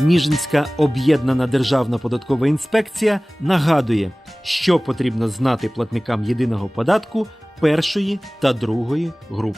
Ніжинська об'єднана державна податкова інспекція нагадує, що потрібно знати платникам єдиного податку першої та другої груп.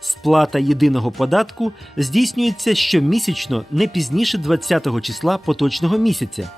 Сплата єдиного податку здійснюється щомісячно не пізніше 20-го числа поточного місяця.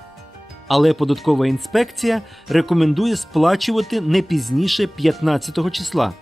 Але податкова інспекція рекомендує сплачувати не пізніше 15-го числа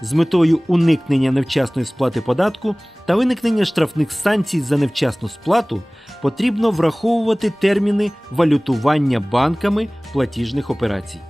з метою уникнення невчасної сплати податку та виникнення штрафних санкцій за невчасну сплату потрібно враховувати терміни валютування банками платіжних операцій.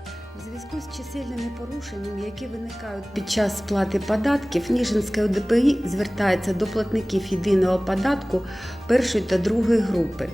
Чисельними порушеннями, які виникають під час сплати податків, Ніжинське ОДПІ звертається до платників єдиного податку першої та другої групи.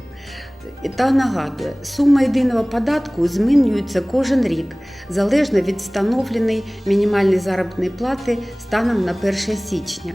Та нагадує, сума єдиного податку змінюється кожен рік, залежно від встановленої мінімальної заробітної плати станом на 1 січня.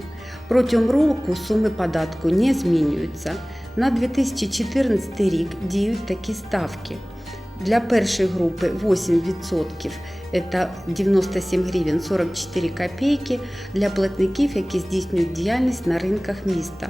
Протягом року суми податку не змінюються. На 2014 рік діють такі ставки. Для першої групи 8% це 97 гривень 44 копійки для платників, які здійснюють діяльність на ринках міста.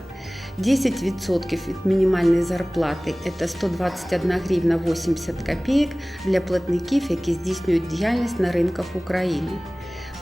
10% від мінімальної зарплати це 121 гривна 80 копійок для платників, які здійснюють діяльність на ринках України.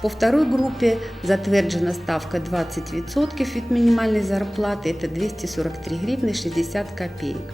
По второй группе затверджена ставка 20% від мінімальної зарплати, це 243 гривни 60 копійок.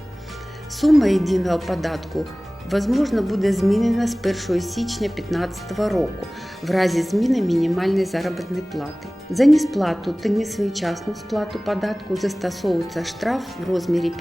Сума єдиного податку возможно буде змінена з 1 січня 2015 року в разі зміни мінімальної заробітної плати. За несплату та несвоєчасну сплату податку застосовується штраф в розмірі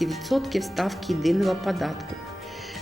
50% ставки єдиного податку.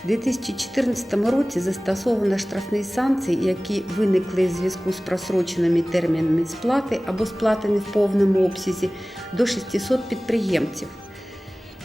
У 2014 році застосовано штрафні санкції, які виникли в зв'язку з просроченими термінами сплати або сплатами в повному обсязі до 600 підприємців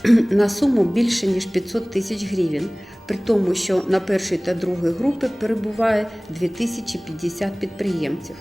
на суму більше ніж 500 тисяч гривень, при тому, що на першій та другій групи перебуває 2050 підприємців.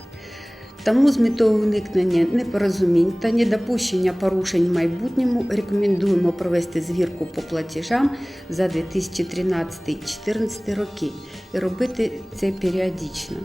Тому з метою уникнення непорозумінь та недопущення порушень в майбутньому рекомендуємо провести звірку по платежам за 2013-2014 роки і робити це періодично.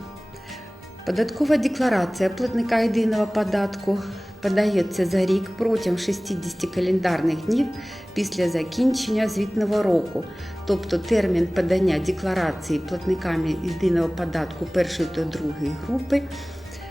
Податкова декларація платника єдиного податку подається за рік протягом 60 календарних днів після закінчення звітного року, тобто термін подання декларації платниками єдиного податку першої та другої групи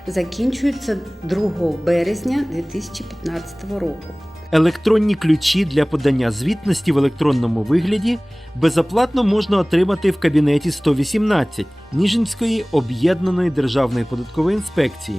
закінчується 2 березня 2015 року. Електронні ключі для подання звітності в електронному вигляді безоплатно можна отримати в кабінеті 118 Ніжинської об'єднаної державної податкової інспекції.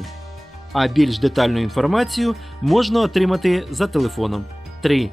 А більш детальну інформацію можна отримати за телефоном 3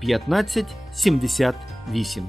15 78.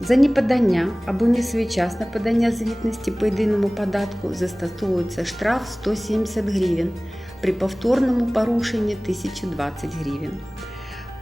За неподання або несвоєчасне подання звітності по єдиному податку застосовується штраф 170 гривень, при повторному порушенні 1020 гривень.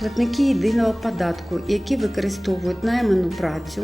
Платники єдиного податку, які використовують найману працю,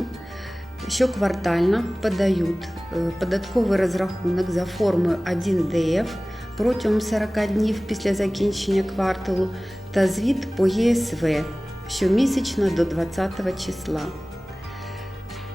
щоквартально подають е, податковий розрахунок за формою 1ДФ протягом 40 днів після закінчення кварталу та звіт по ЄСВ щомісячно до 20 числа.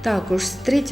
Також з 3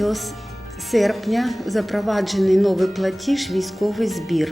серпня запроваджений новий платіж військовий збір.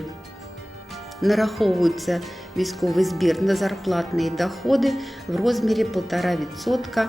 Нараховується військовий збір на зарплатні доходи в розмірі 1,5%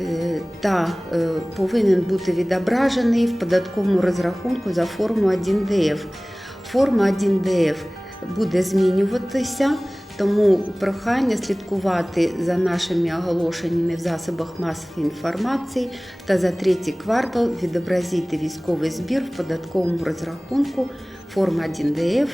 е, та е, повинен бути відображений в податковому розрахунку за форму 1ДФ. Форма 1ДФ буде змінюватися, тому прохання слідкувати за нашими оголошеннями в засобах масової інформації та за третій квартал відобразити військовий збір в податковому розрахунку форма 1ДФ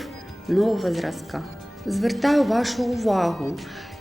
нового зразка. Звертаю вашу увагу,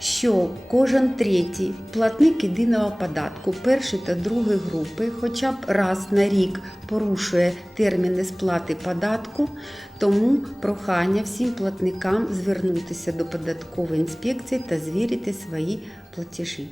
що кожен третій платник єдиного податку першої та другої групи хоча б раз на рік порушує терміни сплати податку, тому прохання всім платникам звернутися до податкової інспекції та звірити свої платежі.